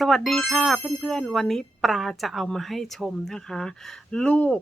สวัสดีค่ะเพื่อนๆ วันนี้ปลาจะเอามาให้ชมนะคะ ลูก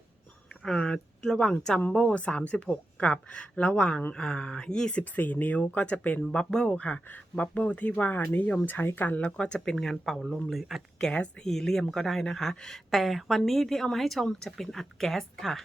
อ่าระหว่างจัมโบ้36 กับระหว่างอ่า24 นิ้วก็จะเป็นบับเบิลค่ะ บับเบิลที่ว่านิยมใช้กันแล้วก็จะเป็นงานเป่าลมหรืออัดแก๊สฮีเลียมก็ได้นะคะ แต่วันนี้ที่เอามาให้ชมจะเป็นอัดแก๊สค่ะ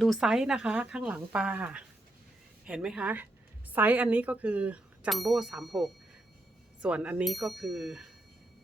ดูไซส์นะคะข้างหลังปลาเห็นไหมคะ ไซส์อันนี้ก็คือจัมโบ้36 ส่วนอันนี้ก็คือ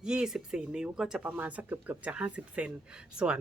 24 นิ้วก็จะประมาณสักเกือบเกือบจะ 50 เซน ส่วน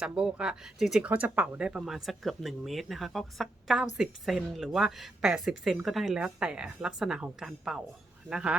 จัมโบ้ก็จริงๆ เขาจะเป่าได้ประมาณสักเกือบ 1 เมตรนะคะ ก็สัก 90 เซนหรือว่า 80 เซนก็ได้แล้วแต่ลักษณะของการเป่านะคะ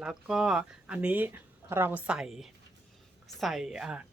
แล้วก็อันนี้เราใส่ใส่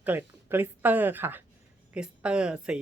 เกล็ดกลิสเตอร์ค่ะกลิสเตอร์สี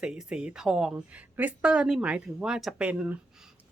สีสีทองกลิสเตอร์นี่หมายถึงว่าจะเป็น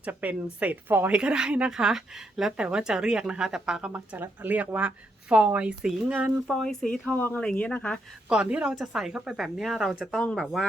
จะเป็นเศษฟอยก็ได้นะคะ แล้วแต่ว่าจะเรียกนะคะ แต่ปาก็มักจะเรียกว่าฟอยสีเงิน ฟอยสีทองอะไรอย่างเงี้ยนะคะ ก่อนที่เราจะใส่เข้าไปแบบเนี้ยเราจะต้องแบบว่า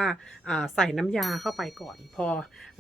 ใส่น้ำยาเข้าไปก่อน พอ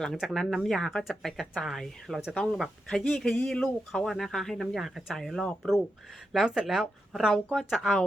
หลังจากนั้นน้ำยาก็จะไปกระจาย เราจะต้องแบบขยี้ขยี้ลูกเขาอะนะคะ ให้น้ำยากระจายรอบลูก แล้วเสร็จแล้วเราก็จะเอา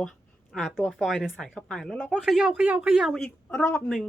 อตัวฟอยล์เนี่ยใส่เข้าไป แล้วเราก็เขย่าเขย่าเขย่าอีกรอบหนึ่ง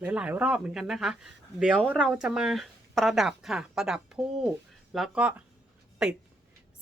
หลายๆ รอบเหมือนกันนะคะ เดี๋ยวเราจะมา ประดับค่ะ ประดับผู้แล้วก็ติด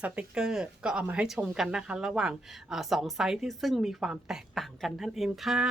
สติกเกอร์ก็เอามาให้ชมกันนะคะ ระหว่างอสองไซส์ที่ซึ่งมีความแตกต่างกันท่านเองค่ะ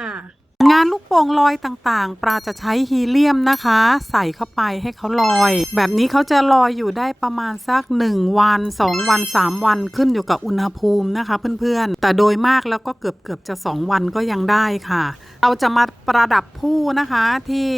งานลูกโป่งลอยต่างๆ ปลาจะใช้ฮีเลียมนะคะ ใส่เข้าไปให้เขาลอย แบบนี้เขาจะลอยอยู่ได้ประมาณสัก 1 วัน 2 วัน 3 วันขึ้นอยู่กับอุณหภูมินะคะเพื่อนๆ แต่โดยมากแล้วก็เกือบเกือบๆจะ 2 วันก็ยังได้ค่ะ เราจะมาประดับผู้นะคะที่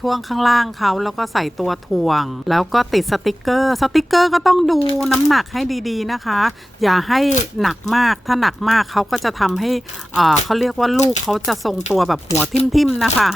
ช่วงข้างล่างเขาแล้วก็ใส่ตัวถ่วง แล้วก็ติดสติกเกอร์สติกเกอร์ก็ต้องดูน้ำหนักให้ดีๆนะคะ อย่าให้หนักมากถ้าหนักมากเขาก็จะทำให้อ่าเขาเรียกว่าลูกเขาจะทรงตัวแบบหัวทิ่มๆนะคะ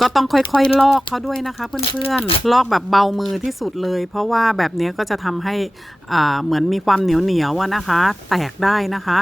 ก็ต้องค่อยๆ ลอกเขาด้วยนะคะเพื่อนๆ ลอกแบบเบามือที่สุดเลย เพราะว่าแบบนี้ก็จะทำให้อ่าเหมือนมีความเหนียวๆนะคะ แตกได้นะคะ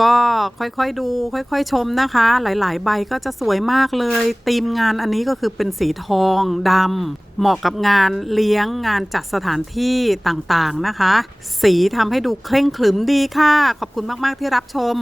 ก็ค่อยๆดูค่อยๆชมนะคะ หลายๆ ใบก็จะสวยมากเลยธีมงานอันนี้ก็คือเป็นสีทองดำเหมาะกับงานเลี้ยงงานจัดสถานที่ต่างๆนะคะ สีทำให้ดูเคร่งขรึมดีค่ะ ขอบคุณมากๆที่รับชม